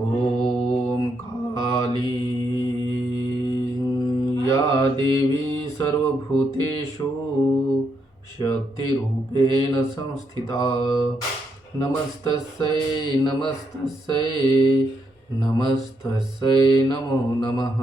ॐ काली। या देवी सर्वभूतेषु शक्तिरूपेण संस्थिता। नमस्तस्यै नमस्तस्यै नमस्तस्यै नमो नमः।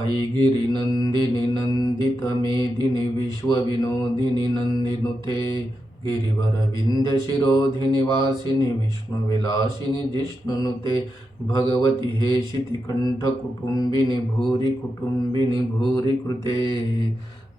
ऐगिरिनन्दिनि गिरिनन्दिनि नन्दितमेदिनि विश्वविनोदिनि नन्दिनुते गिरिवरविन्द्यशिरोधिनि वासिनि विष्णुविलासिनि, जिष्णुनुते, भगवति हे शितिकण्ठकुटुम्बिनि भूरि कुटुम्बिनि भूरि कृते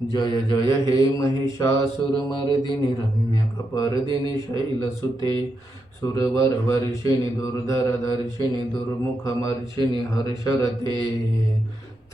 जय जय हे महिषासुरमर्दिनि रम्यकपर्दिनि शैलसुते। सुरवरवर्षिणि दुर्धरदर्शिनि दुर्मुखमर्षिणि हर्षरते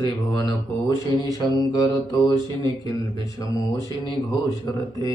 त्रिभुवनपोषिणि शङ्करतोषिणि किल्बिषमोषिणि घोषरते,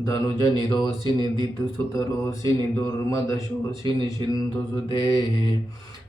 धनुजनिरोषिणि दितुसुतरोषिणि दुर्मदशोषिणि सिन्धुसुते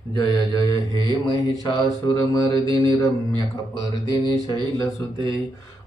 जय जय हे महिषासुरमर्दिनि रम्यकपर्दिनि शैलसुते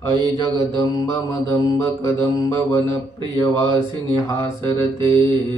अयि जगदम्ब मदम्ब कदम्ब वनप्रियवासिनि हासरते।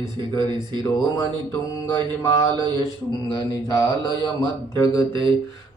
शिखरि शिरोमणि तुङ्ग हिमालय शृङ्गनिजालय मध्यगते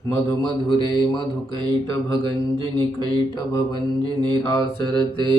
मधुमधुरे मधुकैटभगञ्जिनि कैटभभञ्जिनि रासरते।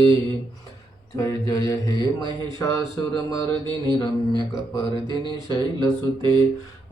जय जय हे महिषासुरमर्दिनि रम्यकपर्दिनि शैलसुते।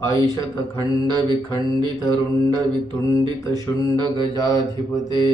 ऐशतखण्डविखण्डितरुण्डवितुण्डितशुण्डगजाधिपते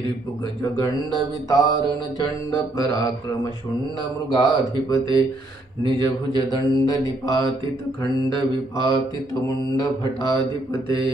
रिपुगजगण्डवितारणचण्डपराक्रमशुण्डमृगाधिपते निजभुजदण्डनिपातितखण्डविपातितमुण्डभटाधिपते।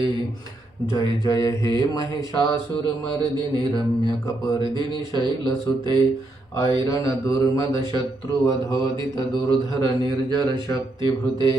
जय जय हे महिषासुरमर्दिनि रम्यकपर्दिनि शैलसुते। ऐरणदुर्मदशत्रुवधोदितदुर्धर निर्जरशक्तिभृते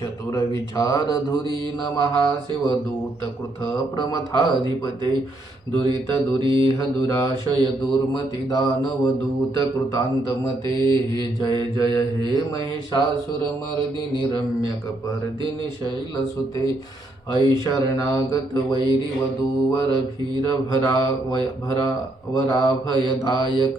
चतुरविचारधुरी प्रमथाधिपते। शिवदूतकृतप्रमथाधिपते दुरितदुरीह दुराशय दुर्मति दुर्मतिदानवदूतकृतान्तमते जय जय हे महिषासुरमर्दिनि रम्यकपर्दिनि शैलसुते ऐ शरणागत वैरिवधूवरभीरभरा वय भरा वराभयदायक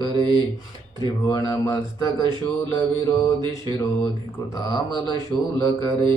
रे। त्रिभुवनमस्तकशूलविरोधि शिरोधि कृतामलशूलकरे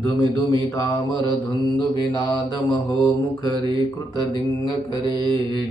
धुमि धुमि तामरधुन्दुविनादमहो मुखरीकृतदिङ्गकरे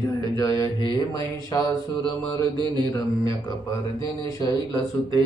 जय जय हे महिषासुरमर्दिनि रम्यकपर्दिनि शैलसुते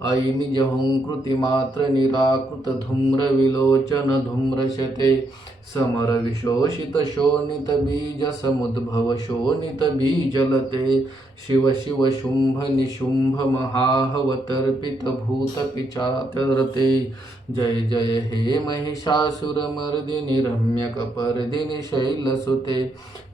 अयि निजहुङ्कृतिमात्रनिराकृतधूम्रविलोचनधूम्रशते समरविशोषितशोणितबीजसमुद्भवशोणितबीजलते। शिव शिव शुंभ निशुंभ शुम्भ निशुम्भ महाहवतर्पितभूतपिचातरते जय जय हे महिषासुरमर्दिनि रम्यकपर्दिनि शैलसुते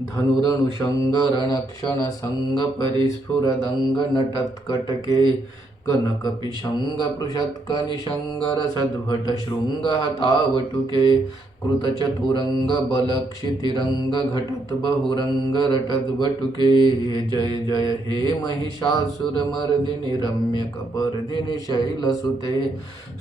धनुरणुषङ्गरणक्षणसङ्गपरिस्फुरदङ्गनटत्कटके कनकपिशङ्गपृषत्कनिशङ्गरसद्भटशृङ्गहतावटुके कृतचतुरङ्गबलक्षितिरङ्गघटद्बहुरङ्गरटद्वटुके जय जय, हे महिषासुरमर्दिनि रम्यकपर्दिनि शैलसुते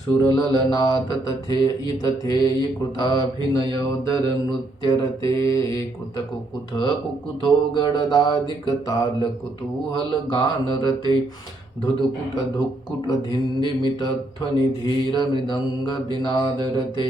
सुरललनाथ तथे तथेयि कृताभिनयोदरनृत्यरते। कुतकुकुथ कुकुथो गडदादिकतालकुतूहलगानरते। धुधुकुट धुक्कुट धिन्दिमितध्वनिधीरमृदङ्गदिनादरते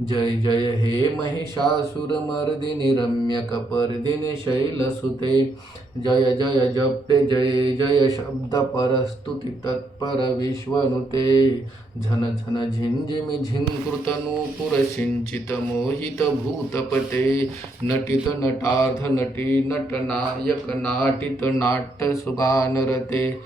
जय जय हे महिषासुरमर्दिनि रम्यकपर्दिनि शैलसुते जय जय जप्य जय जय शब्दपरस्तुति तत्पर विश्वनुते। झन झन झिंझिमि झिङ्कृतनूपुरसिञ्चितमोहितभूतपते नटित नटार्ध नटी नटनायक नाटित नाट्यसुगानरते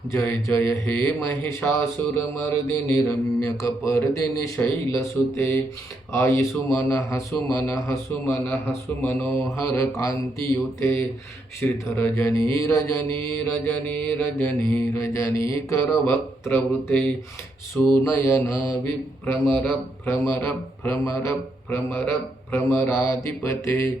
जय जय हे महिषासुरमर्दिनि रम्यकपर्दिनि शैलसुते आई सुमन हसुमन हसुमन हसुमनोहर कान्तियुते। श्रीधर रजनी रजनी रजनी रजनी रजनी करवक्त्रवृते सुनयन विभ्रमर, भ्रमर भ्रमर भ्रमर, भ्रमराधिपते।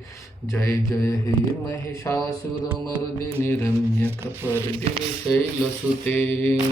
जय जय, हे महिषासुरमर्दिनि रम्यकपर्दिनि शैलसुते।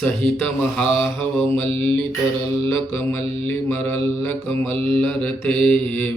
सहितमहाहवमल्लितरल्लकमल्लिमरल्लकमल्लरते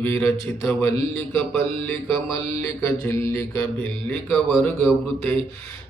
विरचितवल्लिकपल्लिकमल्लिकझिल्लिकभिल्लिकवर्गवृते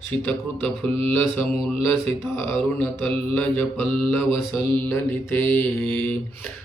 शीतकृतफुल्लसमुल्लसितारुणतल्लजपल्लवसल्ललिते जय जय हे महिषासुरमर्दिनि रम्यकपर्दिनि शैलसुते अविरलगण्डगलन्मदमेदुरमत्तमतङ्गजराजपते त्रिभुवनभूषणभूतकलानिधिरूपपयोनिधिराजसुते अयि सुदती जनलालसमानसमोहनमन्मथराजसुते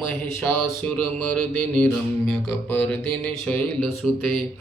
महिषासुरमर्दिनि रम्यकपर्दिनि शैलसुते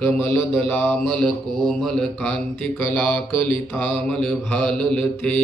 कमलदलामलकोमलकान्तिकलाकलितामलभाललते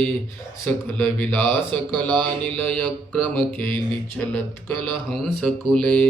सकलविलासकलानिलयक्रमकेलिचलत्कलहंसकुले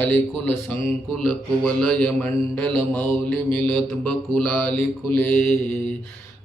अलिकुलसङ्कुलकुवलयमण्डलमौलिमिलद्बकुलालिकुले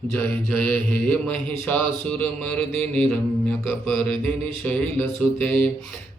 जय जय हे महिषासुरमर्दिनि रम्यकपर्दिनि शैलसुते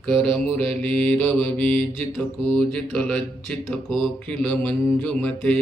करमुरलीरवविजितकूजितलज्जितकोकिलमञ्जुमते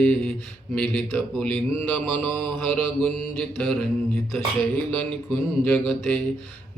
मिलितपुलिन्दमनोहरगुञ्जितरञ्जितशैलनिकुञ्जगते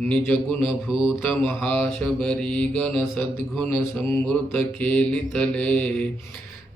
निजगुणभूतमहाशबरीगणसद्गुणसंवृतकेलितले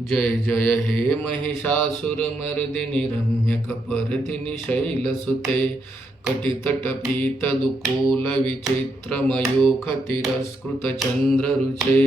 जय जय हे महिषासुरमर्दिनि रम्यकपर्दिनि शैलसुते कटितटपीतदुकूलविचित्रमयूखतिरस्कृतचन्द्ररुचे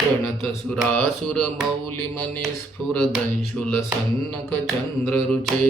प्रणतसुरासुरमौलिमनिस्फुरदंशुलसन्नकचन्द्ररुचे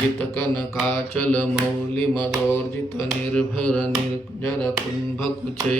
जितकनकाचलमौलिमदोर्जितनिर्भरनिर्जरकुम्भकुचे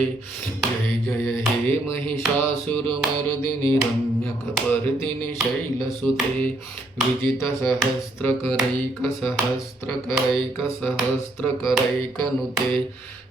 जय जय हे महिषासुरमर्दिनि रम्यकपर्दिनि शैलसुते विजितसहस्रकरैकसहस्रकरैकसहस्रकरैकनुते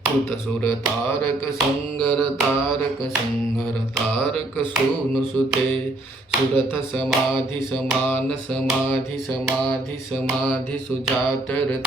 कृतसुरतारकसङ्गरतारकसङ्गरतारकसूनुसुते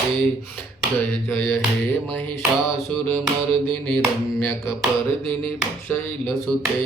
ते जय जय हे महिषासुर मर्दिनी रम्यक पर्दिनी शैल शैलसुते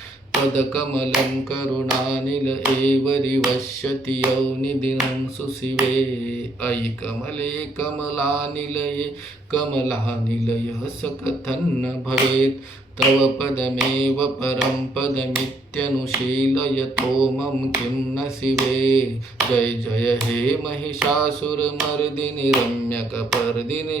पदकमलं करुणानिल एवरिवश्यति यौनिदिनं सुशिवे। अयि कमले कमलानिलये, कमलानिलयः स कथन्न भवेत्। तव पदमेव परं पदमित्यनुशीलयतो मम किं न शिवे। जय जय हे महिषासुरमर्दिनि रम्यकपर्दिनि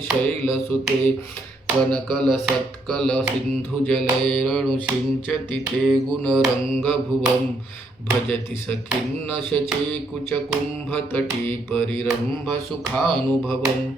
शैलसुते कनकलसत्कलसिन्धुजलैरनुषिञ्चति ते गुणरङ्गभुवं भजति सखिन्न शचीकुचकुम्भतटीपरिरम्भसुखानुभवं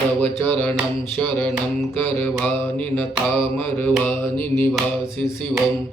तव चरणं शरणं करवाणि तामरवाणि निवासि शिवं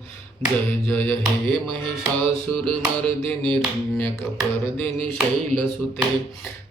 जय जय हे महिषासुरमर्दिनि रम्यकपर्दिनि शैलसुते।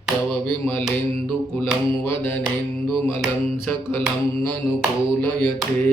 తవ విమలేందు కులం వదనేందు మలం సకలం నను కూలయతే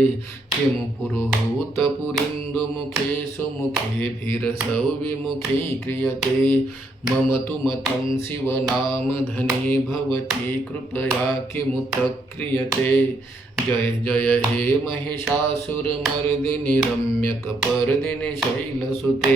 కిము పురోహూత పురిందు ముఖేశు सुमुखेभिरसौ विमुखीक्रियते मम तु मतं शिवनामधने भवति, कृपया किमुत क्रियते। जय जय हे महिषासुरमर्दिनि रम्यकपर्दिनि शैलसुते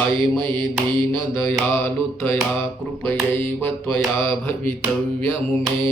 अयि मयि दीनदयालुतया कृपयैव त्वया भवितव्यमुमे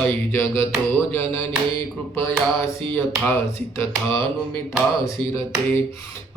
अयि जगतो जननी कृपयासि यथासि तथानुमितासि रते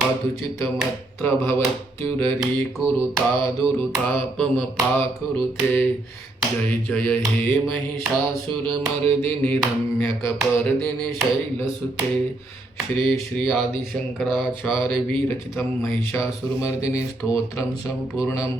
अधुचितमत्र भवत्युररीकुरुतादुरुतापमपाकुरुते जय जय हे महिषासुरमर्दिनि रम्यकपर्दिनि शैलसुते श्री श्री आदिशङ्कराचार्यविरचितं महिषासुरमर्दिनि स्तोत्रं सम्पूर्णम्।